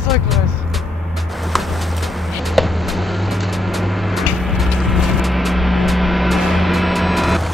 so close.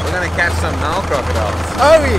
We're gonna catch some Nile crocodiles. Oh, Are we?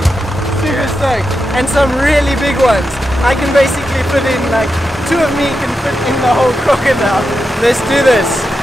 Super stoked. And some really big ones. I can basically fit in like two of me can fit in the whole crocodile. Let's do this.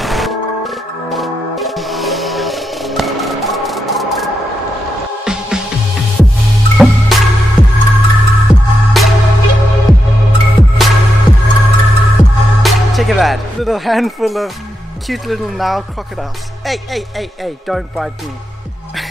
It out. Little handful of cute little Nile crocodiles. Hey, hey, hey, hey, don't bite me.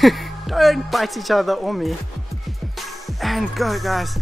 don't bite each other or me. And go, guys.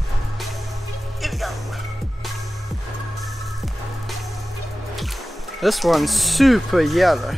Here we go. This one's super yellow.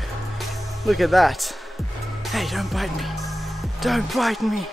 Look at that. Hey, don't bite me. Don't bite me.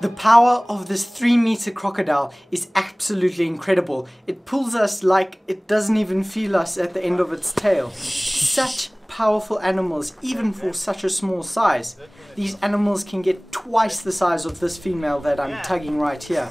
The power of this 3 meter crocodile is absolutely incredible. It pulls us like it doesn't even feel us at the end of its tail. Such powerful animals, even for such a small size. These animals can get twice the size of this female that I'm tugging right here.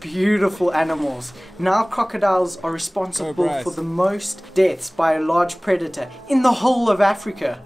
Beautiful animals. Nile crocodiles are responsible Bryce. for the most deaths by a large predator in the whole of Africa.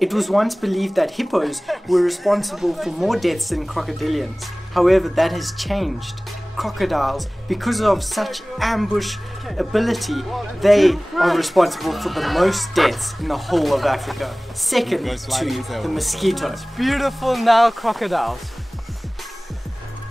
It was once believed that hippos were responsible for more deaths than crocodilians. However, that has changed. Crocodiles, because of such ambush ability, they are responsible for the most deaths in the whole of Africa. Second to the one. mosquito. Beautiful Nile crocodiles.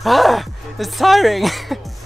Ah, it's tiring.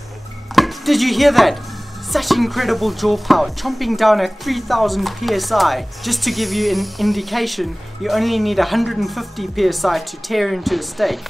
Did you hear that? Such incredible jaw power, chomping down at 3000 psi. Just to give you an indication, you only need 150 psi to tear into a steak.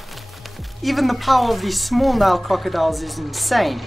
Even the power of these small Nile crocodiles is insane,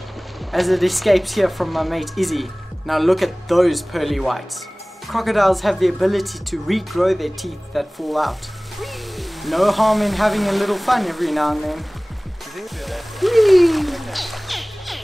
as it escapes here from my mate Iszy. Now look at those pearly whites. Crocodiles have the ability to regrow their teeth that fall out. No harm in having a little fun every now and then.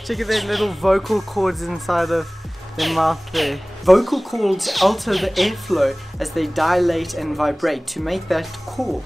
Check out their little vocal cords inside of their mouth there. Vocal cords alter the airflow as they dilate and vibrate to make that call.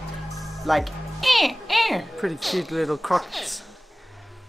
Like, eh, eh. Pretty cute little crocs.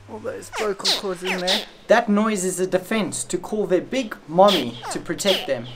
All those vocal cords in there. That noise is a defense to call their big mommy to protect them.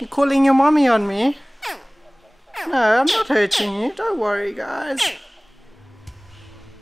You're calling your mommy on me? No, I'm not hurting you. Don't worry, guys.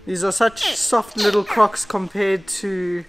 These are such soft little crocs compared to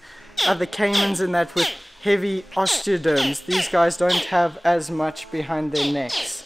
other caimans and that with heavy osteoderms. These guys don't have as much behind their necks.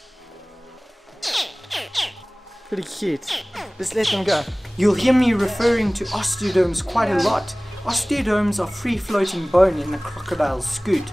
Pretty cute. Just let them go. You'll hear me referring to osteoderms quite a lot. Osteoderms are free floating bone in the crocodile's scute.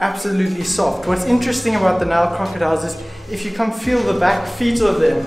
Absolutely soft. What's interesting about the Nile crocodiles is if you come feel the back feet of them,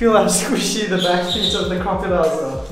feel how squishy the back feet of the crocodiles are.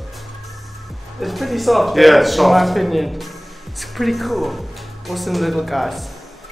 It's pretty soft, Yeah, eh, it's in my opinion. It's pretty cool. Awesome little guys.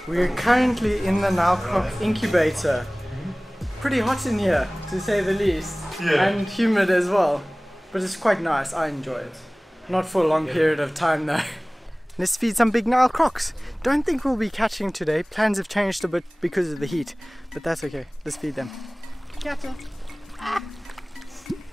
We're currently in the Nile croc incubator. Pretty hot in here, to say the least. Yeah. And humid as well. But it's quite nice, I enjoy it. Not for a long period of time though. Let's feed some big Nile crocs. Don't think we'll be catching today. Plans have changed a bit because of the heat. But that's okay. Let's feed them. Catch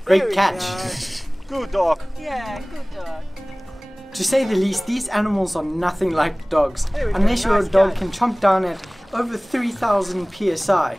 Great catch. Good dog. Yeah, good dog. To say the least, these animals are nothing like dogs. There we go, Unless your nice dog can chomp down at over 3000 psi.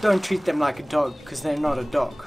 Don't treat them like a dog, because they're not a dog.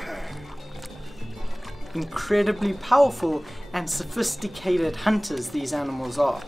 Incredibly powerful and sophisticated hunters these animals are.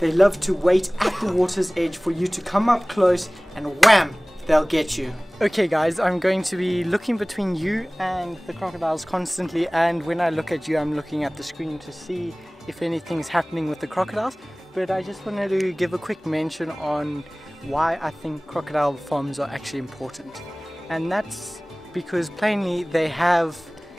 They love to wait at the water's edge for you to come up close and wham, they'll get you. Okay guys, I'm going to be looking between you and the crocodiles constantly and when I look at you I'm looking at the screen to see if anything's happening with the crocodiles. But I just wanted to give a quick mention on why I think crocodile farms are actually important. And that's because plainly they have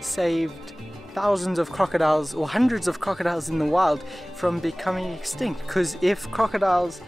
saved thousands of crocodiles or hundreds of crocodiles in the wild from becoming extinct. Because if crocodiles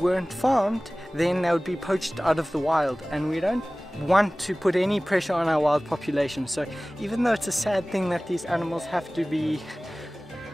weren't farmed, then they would be poached out of the wild, and we don't want to put any pressure on our wild population. So even though it's a sad thing that these animals have to be,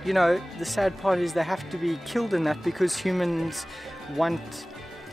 you know, the sad part is they have to be killed in that because humans want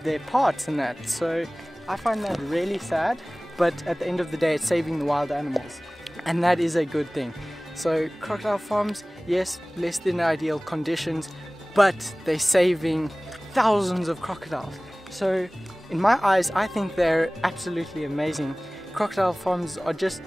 their parts in that. So I find that really sad, but at the end of the day, it's saving the wild animals, and that is a good thing. So crocodile farms, yes, less than ideal conditions, but they're saving thousands of crocodiles. So, in my eyes, I think they're absolutely amazing. Crocodile farms are just,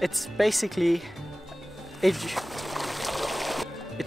it's basically, it's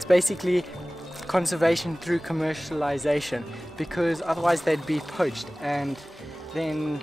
basically conservation through commercialization because otherwise they'd be poached and then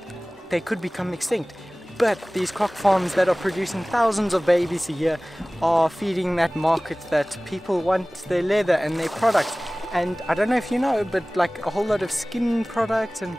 they could become extinct. But these croc farms that are producing thousands of babies a year are feeding that market that people want their leather and their products. And I don't know if you know, but like a whole lot of skin products and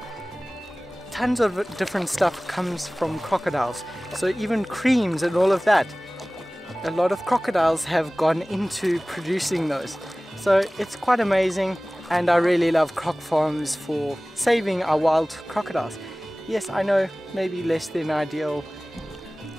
tons of different stuff comes from crocodiles. So even creams and all of that. A lot of crocodiles have gone into producing those. So it's quite amazing and I really love croc farms for saving our wild crocodiles. Yes, I know maybe less than ideal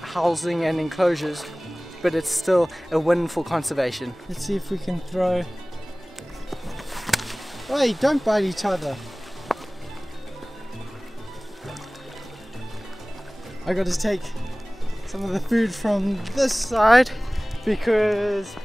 housing and enclosures, but it's still a win for conservation. Let's see if we can throw. Hey, don't bite each other. I got to take some of the food from this side because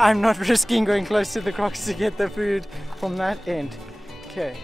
I'm not risking going close to the crocs to get the food from that end. Okay.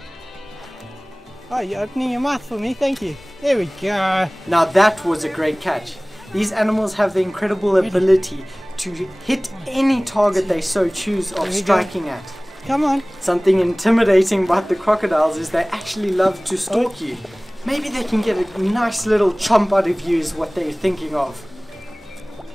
Oh, you're opening your mouth for me, thank you. There we go. Now that was a great catch. These animals have the incredible ability to hit any target they so choose of striking at. Come on. Something intimidating about the crocodiles is they actually love to stalk you. Maybe they can get a nice little chomp out of you is what they're thinking of.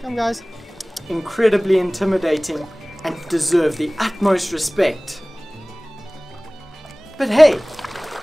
Come guys. Incredibly intimidating and deserve the utmost respect. But hey,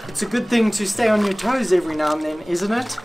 it's a good thing to stay on your toes every now and then, isn't it?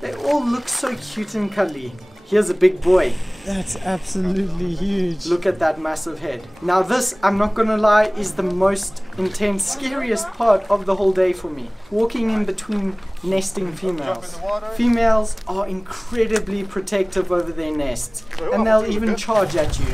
They all look so cute and cuddly. Here's a big boy. That's absolutely huge. Look at that massive head. Now this, I'm not gonna lie, is the most intense, scariest part of the whole day for me. Walking in between nesting females. Females are incredibly protective over their nests. And they'll even charge at you.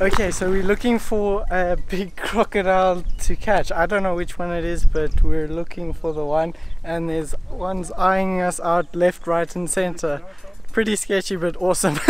okay, so we're looking for a big crocodile to catch. I don't know which one it is, but we're looking for the one. And there's ones eyeing us out left, right and center. Pretty sketchy, but awesome.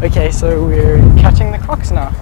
Okay, so we're catching the crocs now.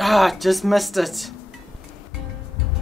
Ah, just missed it.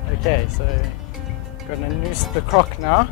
Okay, so gonna noose the croc now.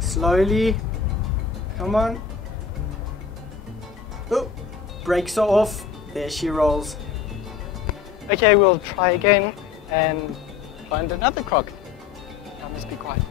Slowly. Come on. Oh, brakes are off. There she rolls. Okay, we'll try again and find another croc. I must be quiet.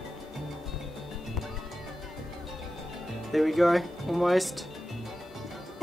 There we go, almost.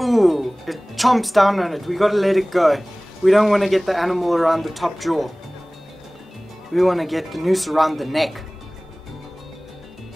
Ooh, it chomps down on it. We gotta let it go. We don't want to get the animal around the top jaw. We want to get the noose around the neck.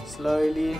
Slowly.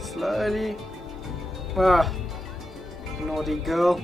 Slowly. Ah, naughty girl.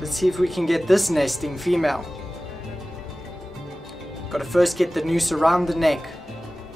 Let's see if we can get this nesting female. Gotta first get the noose around the neck.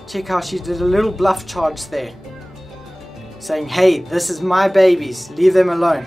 Check how she did a little bluff charge there. Saying, hey, this is my babies, leave them alone.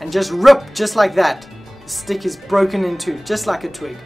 And just rip, just like that. The stick is broken in two, just like a twig.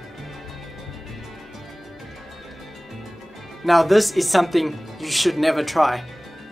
Now this is something you should never try,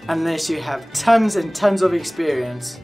unless you have tons and tons of experience.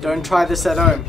Don't try this at home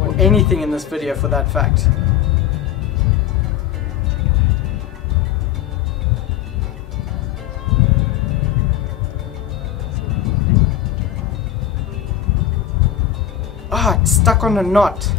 or anything in this video for that fact. Ah, it's stuck on a knot.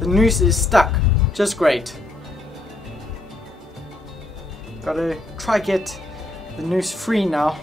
The noose is stuck. Just great. Gotta try get the noose free now.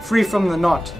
Free from the knot.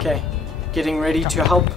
Okay, getting ready to help.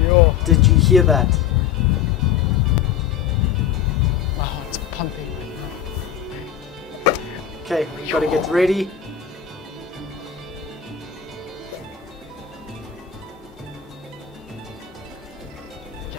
Yo. Did you hear that? My heart's pumping right now. Okay, we gotta get ready.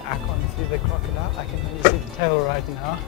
I can't see the crocodile, I can only see the tail right now.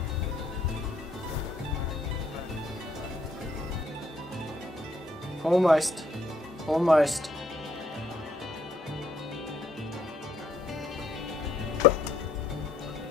Almost. Almost.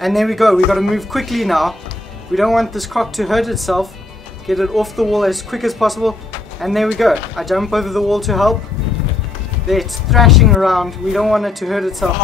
And there we go. We got to move quickly now. We don't want this croc to hurt itself. Get it off the wall as quick as possible. And there we go. I jump over the wall to help. There, it's thrashing around. We don't want it to hurt itself.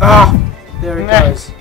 Ah! There it goes.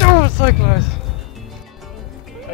Oh, so close.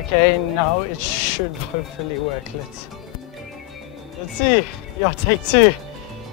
Okay, now it should hopefully work. Let's let's see. Yeah, take two.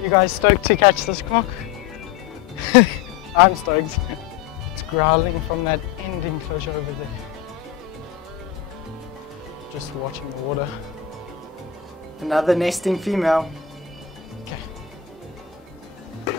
You guys stoked to catch this croc? I'm stoked. It's growling from that end enclosure over there. Just watching the water. Another nesting female. Okay.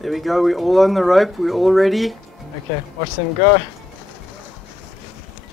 There we go. We're all on the rope. We're all ready. Okay, watch them go.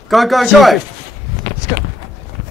Go, go, go! Let's go.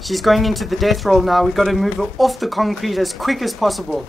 She's going into the death roll now. We've got to move her off the concrete as quick as possible.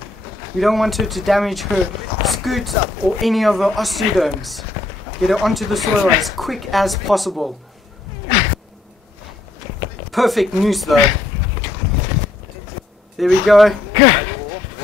We don't want her to damage her scutes or any of her osteoderms. Get her onto the soil as quick as possible. Perfect noose though. There we go.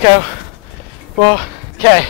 Go. Well, okay.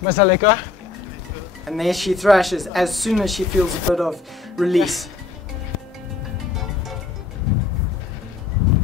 Must I let go? And there she thrashes as soon as she feels a bit of release.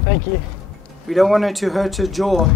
Thank you. We don't want her to hurt her jaw.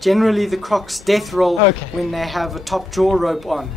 Generally the crocs death roll Okay. when they have a top jaw rope on.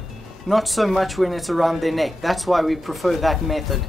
Not so much when it's around their neck. That's why we prefer that method.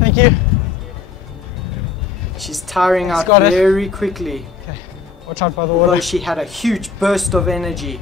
Thank you. She's tiring She's out got it. very quickly. Okay. By the Although she had a huge burst of energy.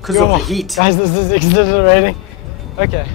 Because of the oh, heat. Guys, this is exhilarating. Okay.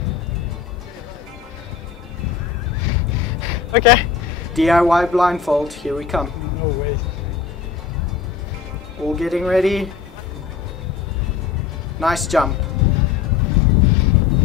Okay. DIY blindfold, here we come. No way. All getting ready. Nice jump.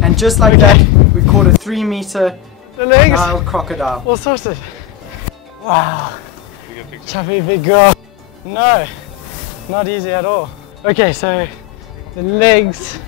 And just like Okay. that, we caught a three meter The legs. Nile crocodile. All sorted. Wow. Chubby big girl. No, not easy at all. Okay, so the legs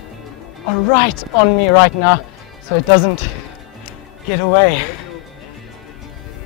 are right on me right now, so it doesn't get away.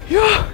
Yeah.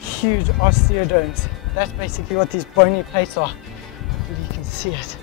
Huge osteoderms. That's basically what these bony plates are. Hopefully you can see it.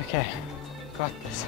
Okay, got this.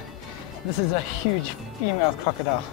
This is a huge female crocodile.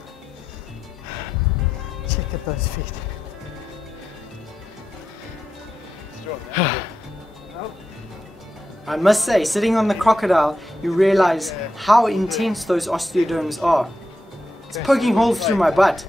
Check at those feet. I must say, sitting on the crocodile, you realize how intense those osteoderms are. It's poking holes through my butt.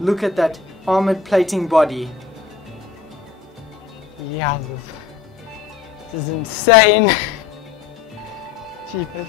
Look at that armored plating body. Yeah, this, this is insane. Jeepers.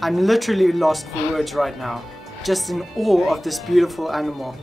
I'm literally lost for words right now. Just in awe of this beautiful animal.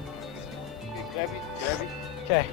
Okay,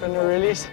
gonna release.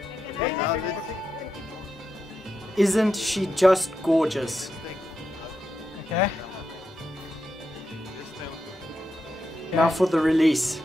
Isn't she just gorgeous? Okay. Now for the release.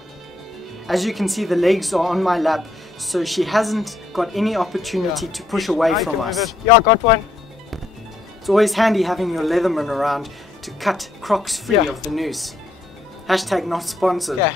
As you can see, the legs are on my lap, so she hasn't got any opportunity Yeah. to push away I from us. it. Yeah, got one. It's always handy having your Leatherman around to cut crocs free Yeah. of the noose. Hashtag not sponsored. Okay.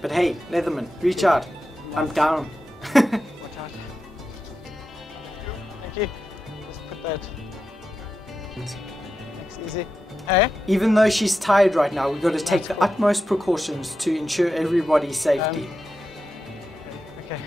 But hey, Leatherman, reach out. I'm down. Easy. Hey. Even though she's tired right now, we've got to take the utmost precautions to ensure everybody's safety. Um, Okay.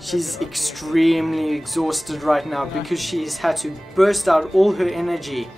She's extremely exhausted right now because she's had to burst out all her energy.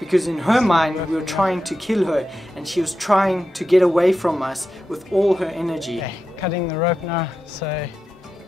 Because in her mind, we were trying to kill her and she was trying to get away from us with all her energy. Okay. Cutting the rope now. So.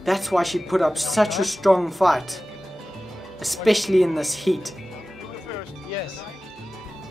That's why she put up such a strong fight, especially in this heat. Yes.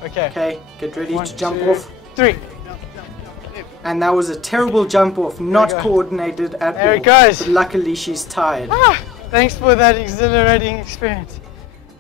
Okay. Okay, get ready One, to jump two, off. Three. And that was a terrible jump off, not coordinated at There all. it goes. But luckily, she's tired. Ah, thanks for that exhilarating experience.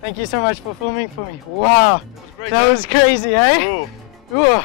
Thank you so much for filming for me. Wow, that was crazy, eh? Ooh.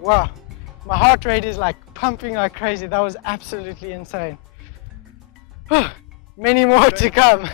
Wow, my heart rate is like pumping like crazy. That was absolutely insane. Many more to come.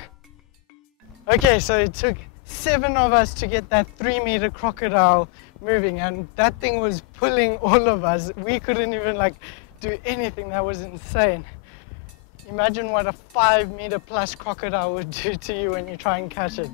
Okay, so it took seven of us to get that three meter crocodile moving and that thing was pulling all of us. We couldn't even like do anything. That was insane. Imagine what a five meter plus crocodile would do to you when you try and catch it.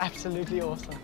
Absolutely awesome.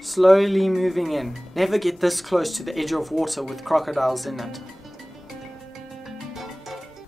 Slowly moving in. Never get this close to the edge of water with crocodiles in it.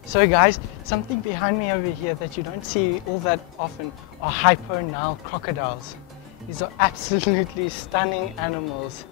So guys, something behind me over here that you don't see all that often are hypo Nile crocodiles. These are absolutely stunning animals.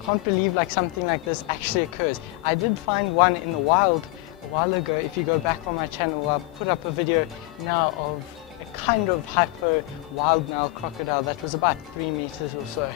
Can't believe like something like this actually occurs. I did find one in the wild a while ago. If you go back on my channel, I'll put up a video now of a kind of hypo wild Nile crocodile that was about three meters or so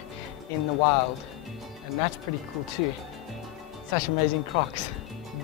in the wild. And that's pretty cool too. Such amazing crocs.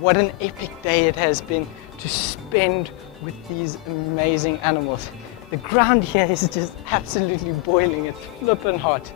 What an epic day it has been to spend with these amazing animals. The ground here is just absolutely boiling. It's flipping hot.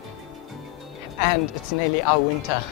And it's nearly our winter.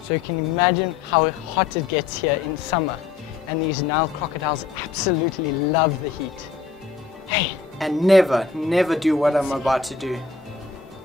So you can imagine how hot it gets here in summer. And these Nile crocodiles absolutely love the heat. Hey. And never, never do what I'm about to do.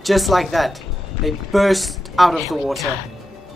Just like that, they burst out of the water.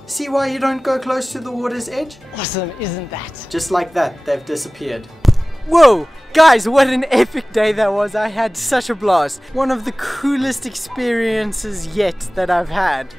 See why you don't go close to the water's edge? Awesome, isn't that? Just like that, they've disappeared. Whoa! Guys, what an epic day that was. I had such a blast. One of the coolest experiences yet that I've had.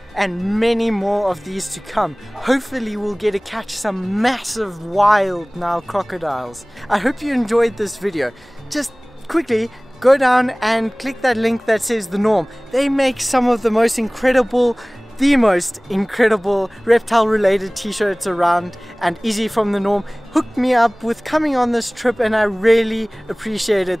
And many more of these to come. Hopefully we'll get to catch some massive wild Nile crocodiles. I hope you enjoyed this video. Just quickly, go down and click that link that says The Norm. They make some of the most incredible the most incredible reptile related t-shirts around and Iszy from the norm hooked me up with coming on this trip and I really appreciate it.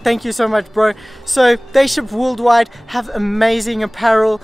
Thank you so much bro. So they ship worldwide have amazing apparel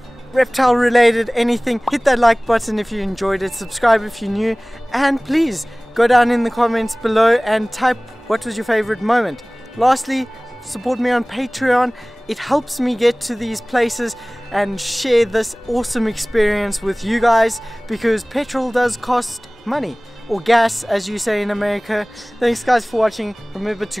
reptile related anything. Hit that like button if you enjoyed it. Subscribe if you're new. And please go down in the comments below and type what was your favorite moment. Lastly support me on Patreon. It helps me get to these places and share this awesome experience with you guys because petrol does cost money or gas as you say in America. Thanks guys for watching. Remember to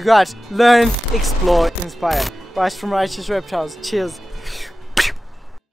guys learn, explore, inspire. Bye from Righteous Reptiles. Cheers.